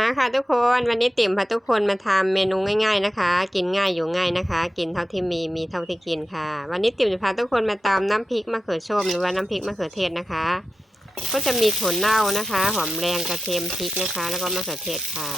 มาค่ะทุกคนวันนี้ติ๋มพาทุกคนมาทำเมนูง่าย ๆนะคะ กินง่ายอยู่ง่ายนะคะ กินเท่าที่มีมีเท่าที่กินค่ะ วันนี้ติ๋มจะพาทุกคนมาตำน้ำพริกมะเขือส้มหรือว่าน้ำพริกมะเขือเทศนะคะ ก็จะมีถั่วเน่านะคะ หอมแรงกระเทียมพริกนะคะ แล้วก็มะเขือเทศค่ะ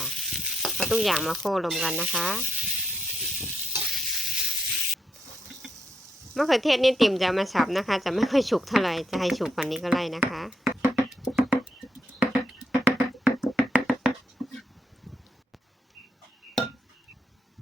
เอาทุกอย่างมาโค่รวมกันนะคะมะเขือเทศนี่ติ๋มจะมาสับนะคะ จะไม่ค่อยฉุกเท่าไหร่จะให้ฉุกกว่านี้ก็ไล่นะคะ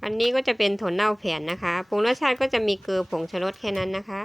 อันนี้ก็จะเป็นถั่วเน่าแผ่นนะคะปรุงรสชาติก็จะมีเกลือผงชูรสแค่นั้นนะคะ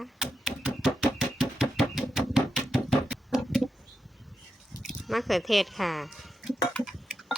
มะเขือเทศค่ะ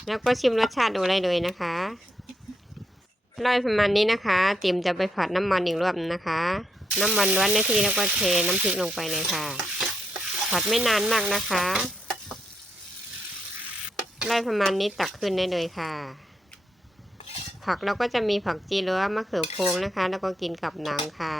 แล้วก็ชิมรสชาติดูได้เลยนะคะร่อยประมาณนี้นะคะติมจะไปผัดน้ำมันอีกรอบนะคะ น้ำมันร้อนนาทีแล้วก็เทน้ำพริกลงไปเลยค่ะ ผัดไม่นานมากนะคะร่อยประมาณนี้ตักขึ้นได้เลยค่ะ ผักเราก็จะมีผักจีหรือว่ามะเขือพวงนะคะ แล้วก็กินกับหนังค่ะ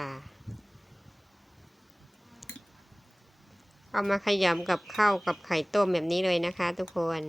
เอามาขยำกับข้าวกับไข่ต้มแบบนี้เลยนะคะ ทุกคน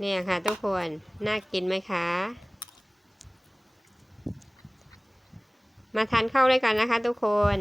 เนี่ยค่ะทุกคน น่ากินไหมคะ มาทานข้าวด้วยกันนะคะทุกคน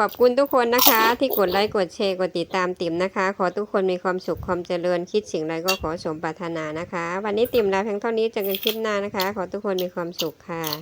ขอบคุณทุกคนนะคะ ที่กดไลค์กดแชร์กดติดตามติ๋มนะคะ ขอทุกคนมีความสุขความเจริญคิดสิ่งใดก็ขอสมปรารถนานะคะ วันนี้ติ๋มลาเพียงเท่านี้เจอกันคลิปหน้านะคะ ขอทุกคนมีความสุขค่ะ